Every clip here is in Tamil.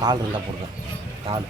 கால் இருந்தால் போடுறேன் கால்.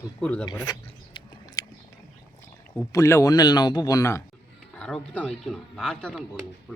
இருக்குதா பாரு? உப்பு இல்லை ஒன்றும் இல்லை நான் உப்பு போடணா அரை உப்பு தான் வைக்கணும். லாஸ்ட்டாக தான் போடணும் உப்பு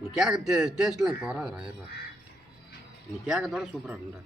நீ கேட்க டே டேஸ்ட்லாம் இப்போ வராதுடா ஏறா நீ கேட்கறதோட சூப்பராக இருக்கும்டா.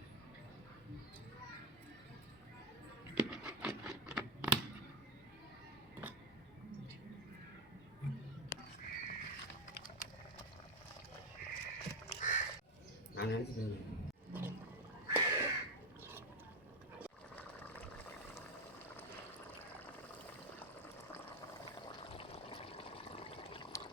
நான்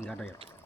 你看这个。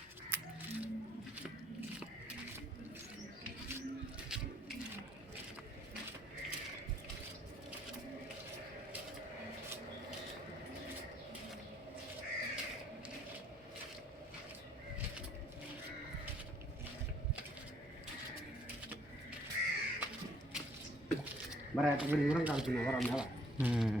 வர இப்படி உரம் காலத்துனா வர மேலே ம்.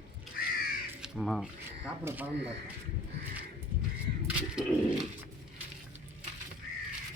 ஆமாம் சாப்பிட பழம்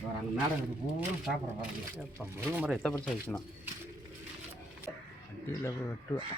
வர அந்த மேடம் இது பூரா சாப்பிட்ற பழம் இப்போ முருங்கை மரம் எத்தனை பெருசாக ஆயிடுச்சுண்ணா? போய் வெட்டுவேன்.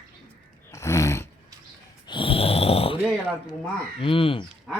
ஒரே எல்லாத்துக்குமா ம். ஆ?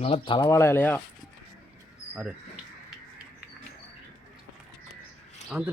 நல்லா தலைவாழை இலையா? அரு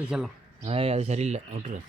செல்லம். ஏய் அது சரியில்லை விட்டுரு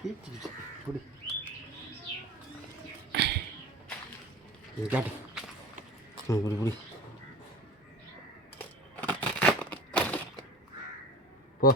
கீச்சு குடி இது காட்டு. ஆ குடி போ.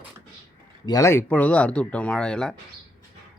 இலை இப்பொழுது அறுத்து விட்டோம் வாழை இலை.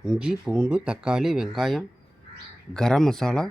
இஞ்சி பூண்டு தக்காளி வெங்காயம் கரம் மசாலா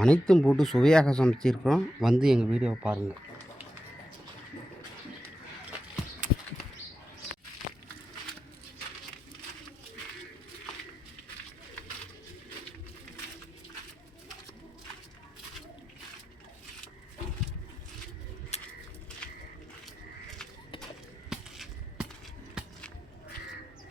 அனைத்தும் போட்டு சுவையாக சமைச்சிருக்கிறோம். வந்து எங்கள் வீடியோவை பாருங்கள்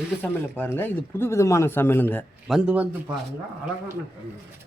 இந்த சமையல் பாருங்கள் இது புது விதமான சமையலுங்க. வந்து வந்து பாருங்கள் அழகான சமையல்.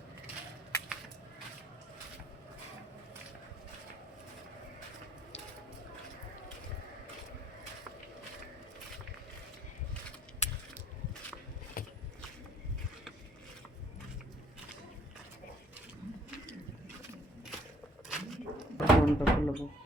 போ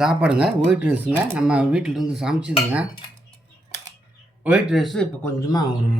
சாப்பாடுங்க. ஒயிட் ரைஸுங்க நம்ம வீட்டிலிருந்து சமைச்சிதுங்க. ஒயிட் ரைஸு இப்போ கொஞ்சமாக ஒரு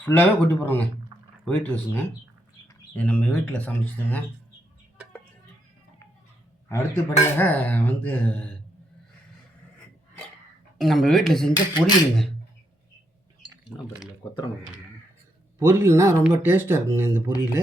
ஃபுல்லாகவே கொட்டி போகிறோங்க ஒயிட் ரைஸுங்க இது நம்ம வீட்டில் சமைச்சிதுங்க. அடுத்தபடியாக வந்து நம்ம வீட்டில் செஞ்ச பொரியலுங்க. என்ன புரியல ரொம்ப டேஸ்ட்டாக இருக்குங்க இந்த பொரியல்.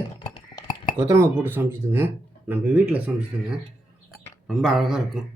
கொத்தமல்லி போட்டு சமைச்சிதுங்க. நம்ம வீட்டில் சமைச்சதுங்க. ரொம்ப அழகாக இருக்கும்.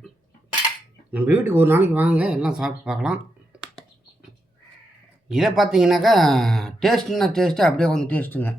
நம்ம வீட்டுக்கு ஒரு நாளைக்கு வாங்க எல்லாம் சாப்பிட்டு பார்க்கலாம். இதை பார்த்தீங்கன்னாக்கா டேஸ்ட்டுன்னா டேஸ்ட்டு அப்படியே கொஞ்சம் டேஸ்ட்டுங்க.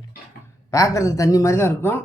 பார்க்குறதுக்கு தண்ணி மாதிரி தான் இருக்கும்.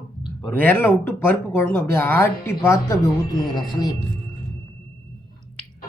விரல விட்டு பருப்பு குழம்பு அப்படியே ஆட்டி பார்த்து அப்படியே ஊற்றணுங்க ரசனையும்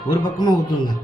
ஒரு பக்கமாக ஊற்றணுங்க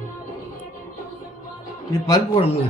இது பருப்பு குழம்புங்க.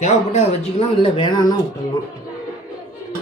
தேவைப்பட்டு அதை வச்சுக்கலாம் இல்லை வேணான்னா விட்டுடலாம்.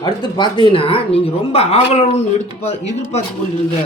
அடுத்து பார்த்தீங்கன்னா நீங்கள் ரொம்ப ஆவலோடு எடுத்து பா எதிர்பார்த்து கொண்டிருந்த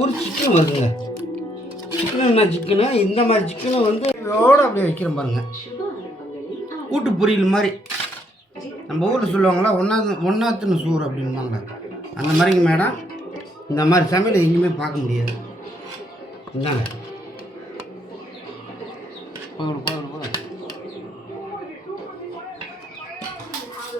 ஒரு சிக்கன் வருதுங்க. சிக்கன் என்ன சிக்கனு இந்த மாதிரி சிக்கனை வந்து இதோட அப்படியே வைக்கிறேன் பாருங்க. கூட்டு பொரியல் மாதிரி. நம்ம ஊரில் சொல்லுவாங்களா ஒன்றாவது ஒன்றாத்துன்னு சூறு அப்படின்பாங்க அந்த மாதிரிங்க மேடம். இந்த மாதிரி சமையல் எங்கேயுமே பார்க்க முடியாது. இந்தாங்க. போதும் போதும் போதும்.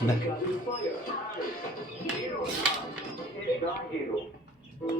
இந்த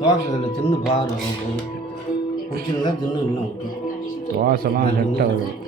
தோசை இதில் தின்னு பாரு பிடிச்சிருந்தா தின்னு இன்னும் தோசைலாம் ரெண்டாக விட்டேன்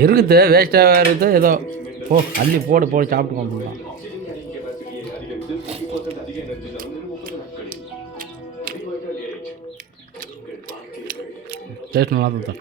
இருக்குது வேஸ்ட்டாக இருக்குது ஏதோ. போ அள்ளி போடு போடு சாப்பிட்டுக்கோ அப்படிலாம் டேஸ்ட் நல்லா தான்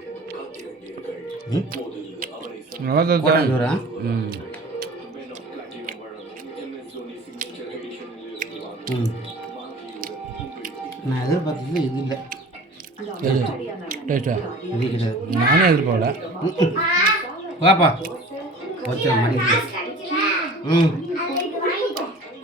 நான் எதிர்பார்த்தது இது இல்லை. டேஸ்ட்டா இது கிடையாது நானே எதிர்பார்க்கல. வாப்பா. வச்ச மணி ம்.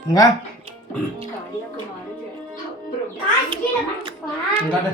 இங்க இந்தாண்ட.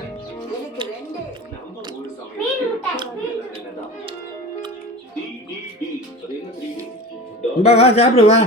இம்பா வா சாப்பிடு வா.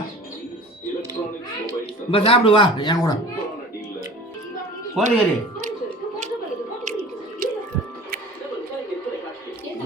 இம்பா சாப்பிடு வா. என் கூட. கோழிக்கறி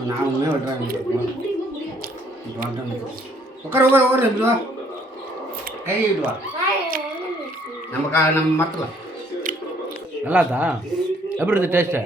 நான் உண்மையே வெட்டுறாங்க உட்கார உட்கார உட்கார இப்படி வா. கை விட்டு வா. நம்ம கா நம்ம மத்தலாம் நல்லாதா? எப்படி இருக்குது டேஸ்ட்டு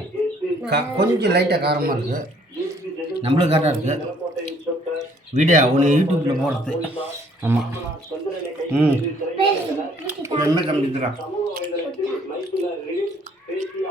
கா கொஞ்சம் லைட்டாக காரமாக இருக்குது நம்மளுக்கு கரெக்டாக இருக்குது வீடியோ உன்னை யூடியூப்பில் போடுறது. ஆமாம் ம். என்ன கம்மிக்கிறா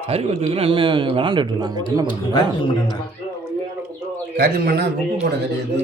அறிவு வச்சுக்கிறோம் இனிமேல் விளாண்டுட்டு இருக்காங்க. என்ன பண்ணா கருத்து பண்ணால் உப்பு போட கிடையாது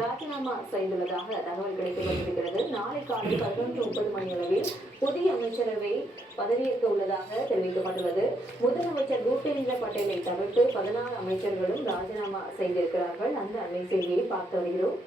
ராஜினாமா செய்துள்ளதாக தகவல் கிடைக்கப்பட்டிருக்கிறது நாளை காலை பதினொன்று முப்பது மணி அளவில் புதிய அமைச்சரவை பதவியேற்க உள்ளதாக தெரிவிக்கப்பட்டுள்ளது. முதலமைச்சர் பூபேந்திர பட்டேலை தவிர்த்து பதினாறு அமைச்சர்களும் ராஜினாமா செய்திருக்கிறார்கள். அந்த அண்மை செய்தியை பார்த்து வருகிறோம்.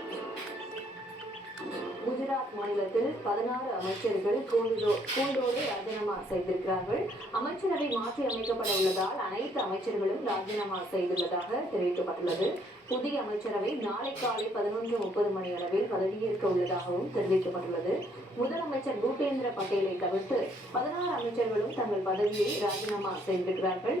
மாநிலத்தில் பதினாறு அமைச்சர்கள் கூண்டோ கூண்டோடு ராஜினாமா செய்திருக்கிறார்கள். அமைச்சரவை மாற்றி அமைக்கப்பட உள்ளதால் அனைத்து அமைச்சர்களும் ராஜினாமா செய்துள்ளதாக தெரிவிக்கப்பட்டுள்ளது. புதிய அமைச்சரவை நாளை காலை பதினொன்று முப்பது மணி அளவில் பதவியேற்க உள்ளதாகவும் தெரிவிக்கப்பட்டுள்ளது. முதலமைச்சர் பூபேந்திர பட்டேலை தவிர்த்து பதினாறு அமைச்சர்களும் தங்கள் பதவியை ராஜினாமா செய்திருக்கிறார்கள்.